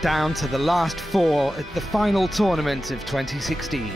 down to the last four at the final tournament of 2016.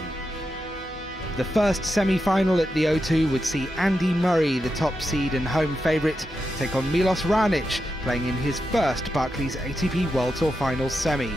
The first semi-final at the O2 would see Andy Murray, the top seed and home favourite, take on Milos Raonic, playing in his first Barclays ATP World Tour Finals semi.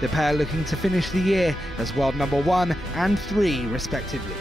The pair looking to finish the year as world number one and three, respectively.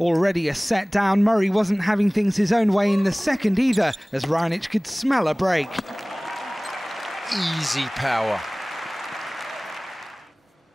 Already a set down, Murray wasn't having things his own way in the second either, as Raonic could smell a break. Easy power.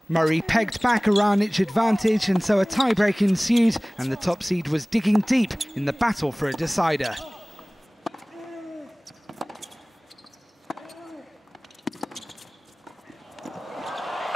Murray pegged back a Raonic advantage, and so a tiebreak ensued, and the top seed was digging deep in the battle for a decider.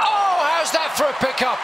Oh, how's that for a pickup?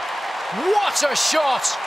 What a shot!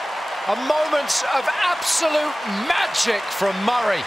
A moment of absolute magic from Murray.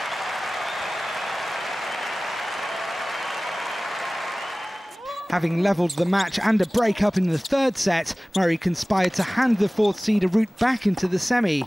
Having levelled the match and a break up in the third set, Murray conspired to hand the fourth seed a route back into the semi.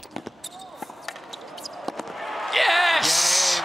Yes!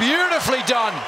Beautifully done.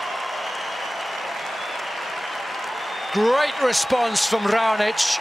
Great response from Raonic.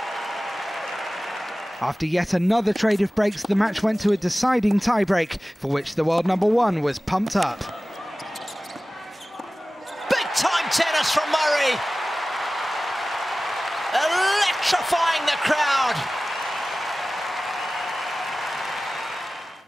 After yet another trade of breaks, the match went to a deciding tiebreak, for which the world number one was pumped up. Big time tennis from Murray. Electrifying the crowd.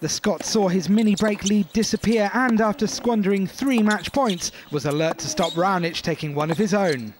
The Scot saw his mini break lead disappear and, after squandering three match points, was alert to stop Raonic taking one of his own.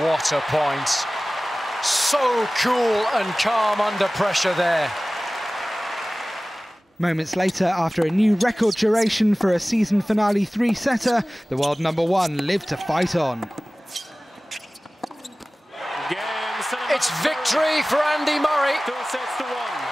What a point. So cool and calm under pressure there. Moments later, after a new record duration for a season finale three-setter, the world number one lived to fight on. It's victory for Andy Murray.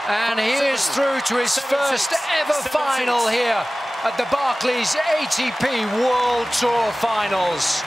And he is through to his first ever final here at the Barclays ATP World Tour Finals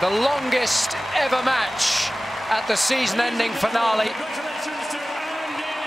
the longest ever match at the season-ending finale.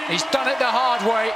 He's done it the hard way.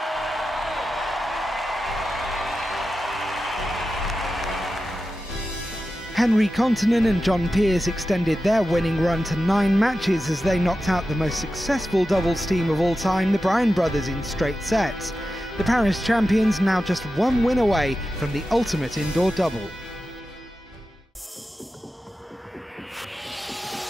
Henri Kontinen and John Peers extended their winning run to nine matches as they knocked out the most successful doubles team of all time, the Bryan brothers, in straight sets. The Paris champions now just one win away from the ultimate indoor double.